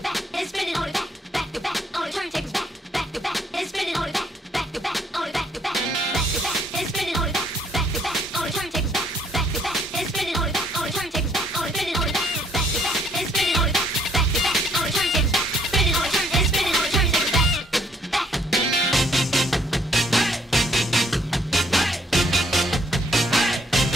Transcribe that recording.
back.